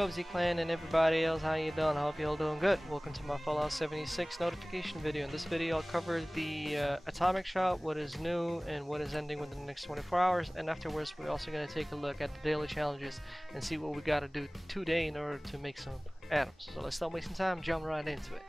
up Z-Clan and everybody else, how you doing? I hope you all doing good. Welcome to my Fallout 76 notification video. In this video I'll cover the uh, Atomic Shop, what is new and what is ending within the next 24 hours and afterwards we're also going to take a look at the daily challenges and see what we got to do today in order to make some atoms. So let's stop wasting time, jump right into it.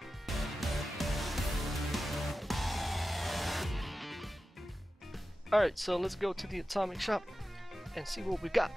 Alright, so let's go to the Atomic Shop and see what we got.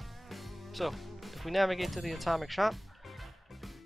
So, we navigate to the atomic shop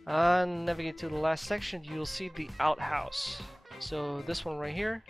and navigate to the last section you'll see the outhouse. So this one right here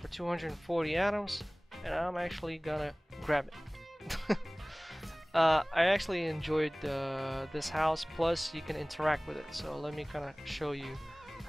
for 240 atoms and I'm actually gonna grab it. Uh, I actually enjoyed uh, this house plus you can interact with it. So let me kind of show you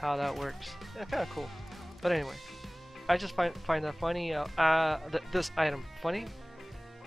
how that works. Yeah, kind of cool. But anyway I just find find that funny uh, uh th this item funny.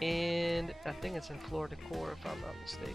And I think it's in floor decor if I'm not mistaken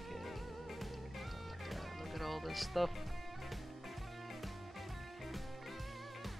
Look at all this stuff.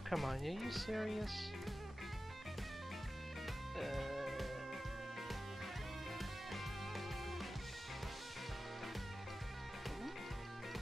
Come on, are you serious? Uh,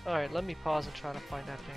Alright, let me pause and try to find that thing.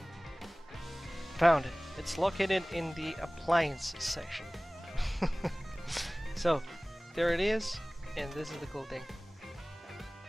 Found it. It's located in the appliances section. so, there it is, and this is the cool thing.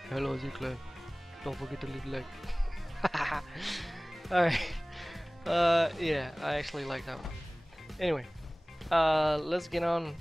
Hello, Z-Clan. Don't forget to leave a like. Alright. Uh, yeah, I actually like that one. Anyway, uh, let's get on.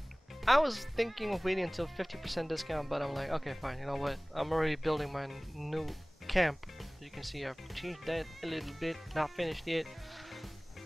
I was thinking of waiting until 50% discount, but I'm like, okay, fine. You know what? I'm already building my new camp. You can see I've changed that a little bit. Not finished yet.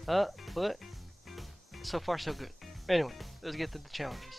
Uh, but so far so good. Anyway, let's get to the challenges.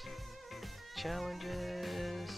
Challenges.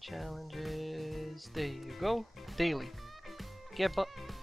Challenges. There you go daily. Get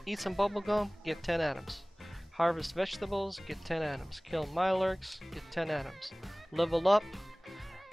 eat some bubblegum, get 10 atoms. Harvest vegetables, get 10 atoms. Kill Mirelurks, get 10 atoms. Level up,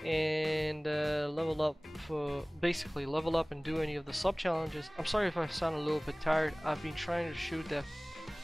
and uh, level up for basically level up and do any of the sub challenges. I'm sorry if I sound a little bit tired. I've been trying to shoot that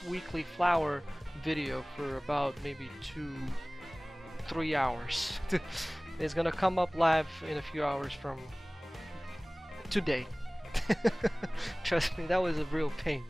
weekly flower video for about maybe two, three hours. it's gonna come up live in a few hours from today. Trust me, that was a real pain.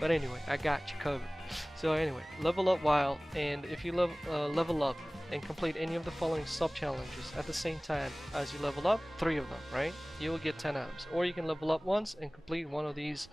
But anyway, I got you covered. So anyway, level up while, and if you level, uh, level up and complete any of the following sub-challenges at the same time as you level up, three of them, right? You will get 10 atoms. Or you can level up once and complete one of these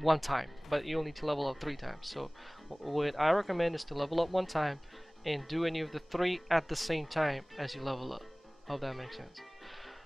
one time, but you'll need to level up three times. So what I recommend is to level up one time and do any of the three at the same time as you level up. Hope that makes sense.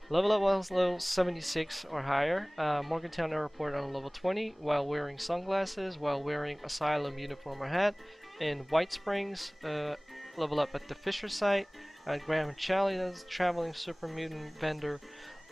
Level up was level 76 or higher. Uh, Morgantown Airport on level 20 while wearing sunglasses, while wearing asylum uniform or hat. In White Springs, uh, level up at the Fissure site. At Grahm Chally's traveling super mutant vendor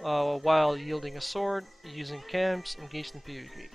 uh, while yielding a sword, using camps, engaged in PvP.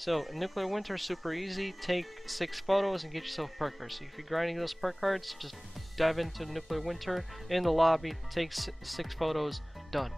So, Nuclear Winter super easy. Take 6 photos and get yourself perk cards. So if you're grinding those perk cards, just dive into Nuclear Winter in the lobby, take 6 photos, done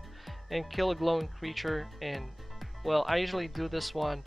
and kill a glowing creature and well I usually do this one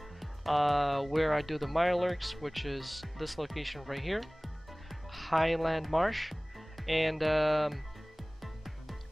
uh, where I do the Mirelurks which is this location right here Highland Marsh and um,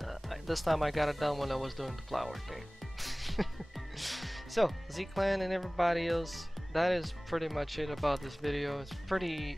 uh, this time I got it done when I was doing the flower thing so Z-Clan and everybody else that is pretty much it about this video it's pretty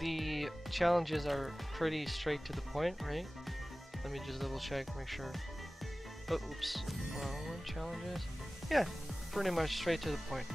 the challenges are pretty straight to the point right let me just double check make sure Oh, oops. Wrong challenges. Yeah, pretty much straight to the point.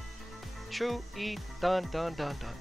Chew, eat, done, done, done, done.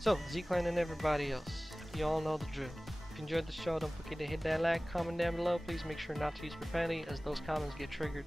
So, Z-Clan and everybody else, you all know the drill. If you enjoyed the show, don't forget to hit that like, comment down below. Please make sure not to use profanity as those comments get triggered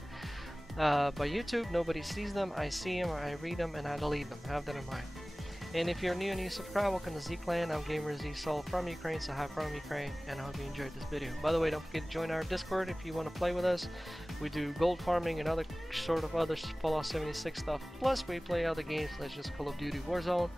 uh, by YouTube. Nobody sees them. I see them, I read them, and I delete them. Have that in mind. And if you're new and you subscribe, welcome to Z-Clan. I'm Gamer Z Soul from Ukraine, so hi from Ukraine, and I hope you enjoyed this video. By the way, don't forget to join our Discord if you want to play with us. We do gold farming and other sort of other Fallout 76 stuff. Plus, we play other games such as Call of Duty Warzone,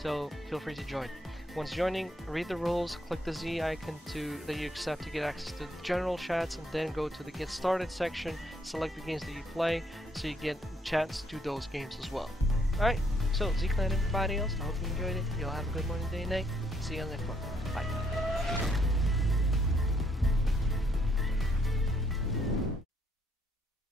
so feel free to join. Once joining, read the rules, click the Z icon to that you accept to get access to the general chats, and then go to the Get Started section, select the games that you play, so you get chats to those games as well. Alright, so, Z-Clan and everybody else, I hope you enjoyed it. Y'all have a good morning, day, and night. See you on the next one. Bye.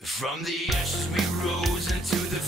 From the ashes we rose into the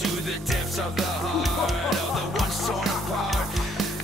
to the depths of the heart of the ones torn apart.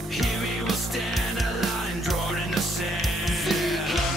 Here we will stand, a line drawn in the sand. Zika.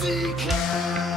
Zika.